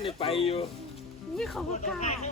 นได้ไปอยู่ นี่เขาก็กล้าไ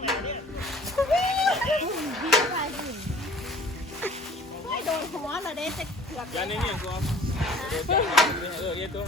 ม่โดนหัวเหรอเด้จะเกือบยานี่นี่เดี๋ยวจะเออเอตัว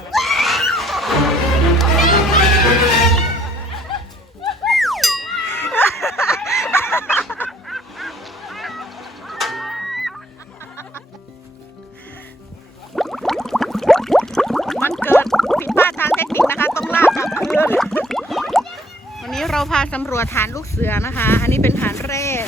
เราพาสำรวจฐานลูกเสือนะคะ อันนี้เป็นฐานแรก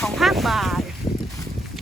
ของภาคบ่าย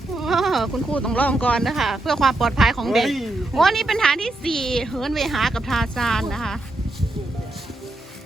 อ้อคุณครูต้องลองก่อนนะคะ เพื่อความปลอดภัยของเด็กโอ้นี่เป็นฐานที่สี่เหินเวหากับทาซานนะคะ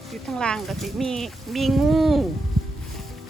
อยู่ข้างล่างก็สิมีมีงู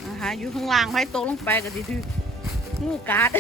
นะคะอยู่ข้างล่างให้โตะลงไปก็สิถืองูกัด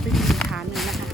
เป็นอีกฐานหนึ่งนะคะ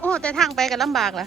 โอ้แต่ทางไปกันลำบากล่ะ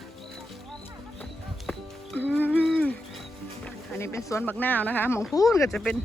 อืมอันนี้เป็นสวนบักนาวนะคะ หมองพูนก็จะเป็น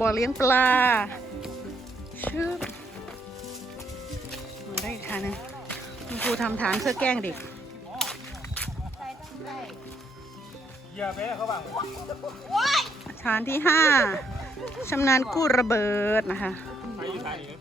บ่อเลี้ยงปลาชื่อมาได้อีกฐานหนึงคุณครูทำฐานเพื่อแกล้งเด็กอย่าแพ้เขาบ้างฐานที่ห้าชำนาญกู้ระเบิดนะคะไปอยู่ทางนี้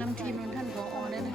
นำทีมท่านผอได้เลย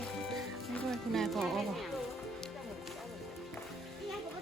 ไม่ด้วยคุณนายผอบอก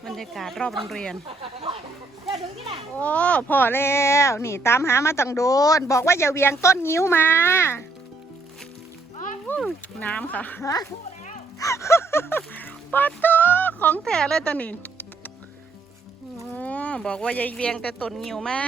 บรรยากาศรอบโรงเรียน โอ้พอแล้ว นี่ตามหามาตั้งโดน บอกว่าอย่าเวียงต้นงิ้วมา น้ำค่ะปาโตของแท้เลยตอนนี้อบอกว่าอย่าเวียงแต่ต้นงิ้วมา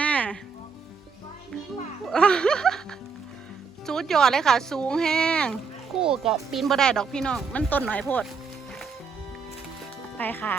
สูดยอดเลยค่ะ สูงแห้ง คู่กับปีนบ่ได้ดอกพี่น้อง มันต้นหน่อยโพด ไปค่ะ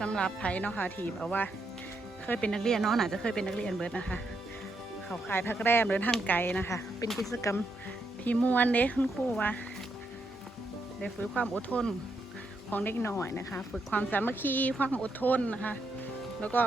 สำหรับไผ่เนาะค่ะทีแบบว่า เคยเป็นนักเรียนเนาะน่าจะเคยเป็นนักเรียนเบิร์ดนะคะ เขาขายพักแรมเดินทางไกลนะคะ เป็นกิจกรรมที่มวนเด้คุณครูว่าได้ฝึกความอดทนของเด็กหน่อยนะคะ ฝึกความสามัคคีความอดทนนะคะ แล้วก็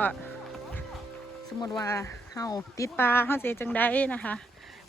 สมมติว่าเฮาติดปลาเฮาเสียจังได้นะคะ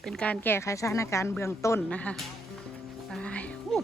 เป็นการแก้ไขสถานการณ์เบื้องต้นนะคะ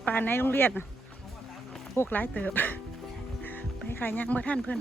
ปลาในโรงเรียนน่ะพวกร้ายเติบ ไปขายย่างเมื่อท่านเพื่อน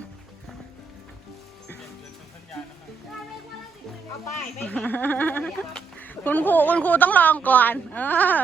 เอาไปไปคุณครูคุณครูต้องลองก่อน เออ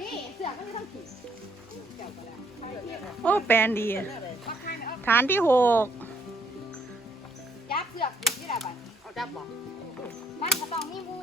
นี่เสือก็ไม่ต้องขี่โอ้แปลนดีอะฐานที่หกจับเสือกอยู่ที่ไหนบ้างเอาจับบอกมันก็ต้องมีมู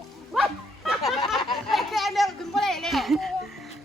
แค่เรื่องขึ้นก็เลยเลย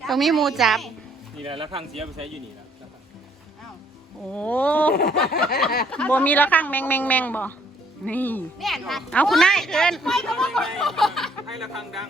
ต้องมีหมูจับ นี่แหละแล้วข้างเสียไปใช้อยู่นี่แล้วโอ้บ่มีละข้างแมงแมงแมงบ่นี่ เนี่ยนะเอาคุณนายขึ้นให้ละข้างดัง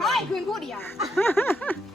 เฮ้ยคืนผู้เดียว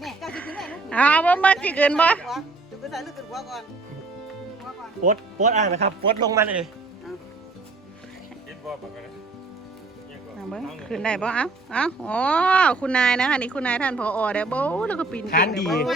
เนี่ยเจ้าจะขึ้นไหนลูกเอาบ่มาสิขึ้นบ่โพสต์โพสต์อ่านนะครับโพสต์ลงมาเลยเห็นบ่ปากกันนะ เนี่ยก็เอาเบิ่งขึ้นได้บ่เอ้าเอ้าอ๋อคุณนายนะคะนี่คุณนายท่านผอเด้อบ่แล้วก็ปีนฐานดีขึ้นเดี๋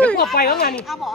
เด้อบ่ยวพวกไปว่าไงนี่เอาบอก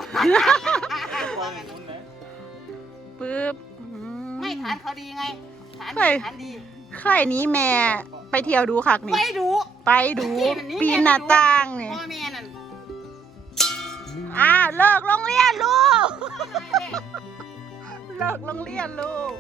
ปึ๊บอืไม่ฐานเขาดีไงฐานฐานดีเคยหนี้แม่ไปเที่ยวดูคักนี่ไม่ดู ไปดู ปีนหน้าต่างนี่พ่อแม่นั่นอ้าวเลิกโรงเรียนลูก เลิกโรงเรียนลูก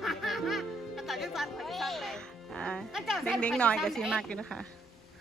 แต่ จะสั่นไปสั่นเลยอ่าเด็กๆหน่อยก็สิมากอยู่นะคะ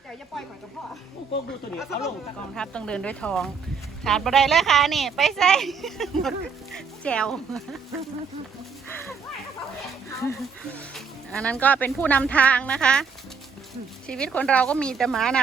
เดี๋ยวจะปล่อยก่อนกับพ่อพวกดูตัวนี้เขาลงตะกกอองงทัพต้องเดินด้วยท้องขาดบ่ได้เลยค่ะนี่ ไปใส่แจวอันนั้นก็เป็นผู้นำทางนะคะ ชีวิตคนเราก็มีแต่หมาน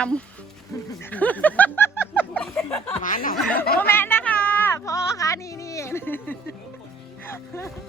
หมาหน่อยำโมแมนนะคะพ่อคะนี่นี่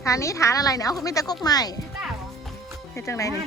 ฐานนี้ฐานอะไรเนี่ยเอาคุณมีแต่กกใหม่เฮ็ดจังไรนี่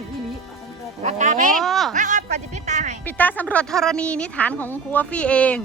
อาตาเบ้มาอัดปฏิปิตาให้ปิดตาสำรวจธรณีนี่ฐานของครูฟี่เอง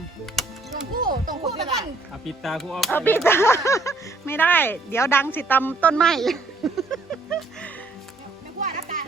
ตรงคู่ตรงคู่กันอาปิดตากูเอาเอาปิดตา ไม่ได้ เดี๋ยวดังสิตำต้นไม้ไม่กลัวรับตา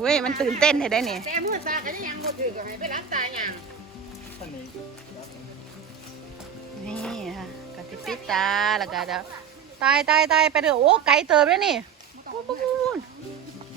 เว้ยมันตื่นเต้นเห็นได้เนี่ยแต่มือตาก็ยังบ่ถือกับให้ไปรับตาอย่างนี่ค่ะกระติบปิดตาแล้วก็จะตายตายตายไปเด้อโอ้ไกลเติบเลยนี่ปูนปูนปูน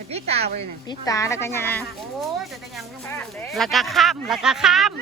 พี่ตาไปเนี่ยพี่ตาแล้วก็ยางโอ้ยจะแต่ยังยังไม่ทันเลยแล้วก็ข้ามแล้วก็ข้าม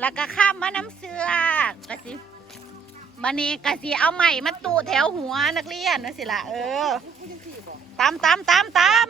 แล้วก็ข้ามมาน้ำเสือกกะสิบันนี้กะสิเอาใหม่มาตูแถวหัวนักเรียนนั่นสิล่ะเออตามตามตามตาม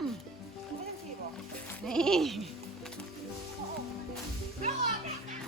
นี่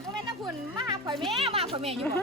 ก็แม่นคุณมาหาข่อยแม่มาข่อยแม่อยู่บ่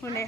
คุณเลย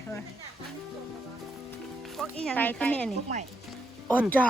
พวกอีหยังไปขึ้นแม่นี่ พวกใหม่อ่อนจ้า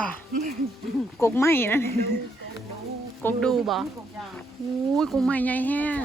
กกไม่นะกกดูบ่อุ้ยกกไม่ใหญ่แห้ง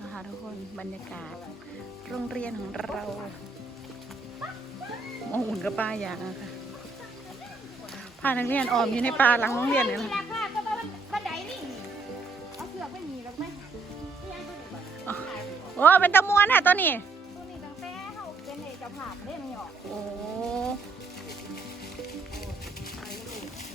นะคะทุกคนบรรยากาศ โรงเรียนของเรามองอุ่นกับป้ายางอะค่ะพานักเรียนออมอยู่ในป่าหลังโรงเรียนเนี่ยมีนะราคาก็ว่าบันไดนี่เอาเสือกไม่มีแล้วไหมนี่ยังตัวนี้บ่โอ้เป็นตะมวนค่ะตัวนี้ เป็นไอ้เจ้าภาพได้ไม่ออกโอ้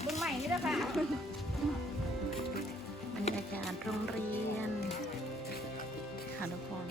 เบิ่งใหม่นี่เด้อค่ะบรรยากาศโรงเรียนค่ะทุกคน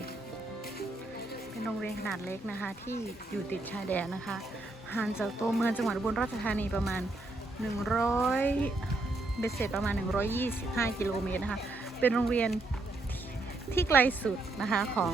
เป็นโรงเรียนขนาดเล็กนะคะ ที่อยู่ติดชายแดนนะคะห่างจากตัวเมืองจังหวัดอุบลราชธานีประมาณ 100เบ็ดเสร็จประมาณ 125 กิโลเมตรนะคะ เป็นโรงเรียน ที่ไกลสุดนะคะของ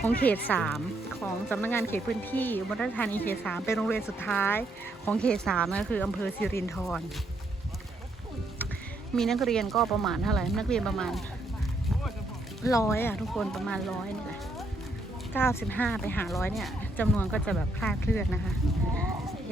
ของเขต 3 ของสำนักงานเขตพื้นที่อุบลราชธานีเขต 3 เป็นโรงเรียนสุดท้ายของเขต3นะคืออำเภอสิรินธรมีนักเรียนก็ประมาณเท่าไหร่ นักเรียนประมาณร้อยอะทุกคนประมาณร้อยนี่แหละเก้าสิบห้าไปหาร้อยเนี่ยจำนวนก็จะแบบคลาดเคลื่อนนะคะ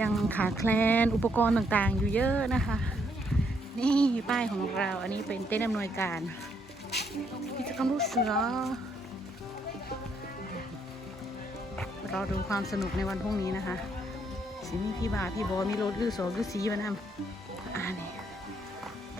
ยังขาดแคลนอุปกรณ์ต่างๆ อยู่เยอะนะคะ นี่ป้ายของเราอันนี้เป็นเต้นอำนวยการ กิจกรรมลูกเสือรอดูความสนุกในวันพรุ่งนี้นะคะ สิมีพี่บาพี่บอมีรถลือสองลือสีมานำอ่านี่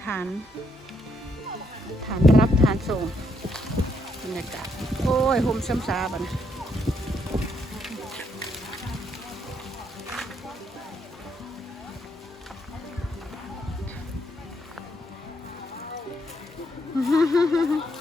ฐาน ฐานรับฐานส่งบรรยากาศโอ้ยโฮมซ้ำซาบัดนะใ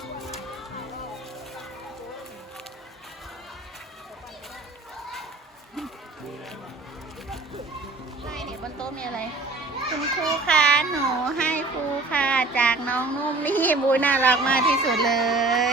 โต๊ะมีอะไร คุณครูคะหนูให้ครูค่ะ จากน้องนุ่มนี่บูยน่ารักมากที่สุดเล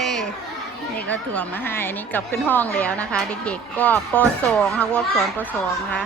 ย นี่ก็ถั่วมาให้อันนี้กลับขึ้นห้องแล้วนะคะ เด็กๆก็ปสองค่ะวอบสอนปสองนะคะ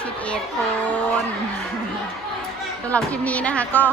ชิดเอ็ดคนสำหรับคลิปนี้นะคะก็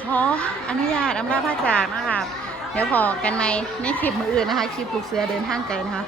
ขออนุญาตอำลาพระจากนะคะ เดี๋ยวพอกันไหมในคลิปมืออื่นนะคะ คลิปลูกเสือเดินทางไกลนะคะ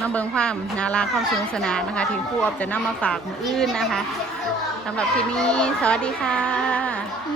มาเบิงความนาราความสนุกสนานนะคะที่ครูออบจะนำมาฝากมืออื่นนะคะสำหรับคลิปนี้สวัสดีค่ะ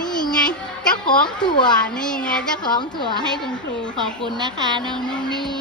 นี่ไงเจ้าของถั่วนี่ไงเจ้าของถั่วให้คุณครูขอบคุณนะคะน้องนุ่มนี่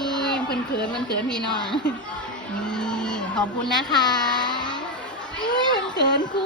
คุณเขินมันเขินพี่น้องนี่ขอบคุณนะคะอื้อมันเขินครู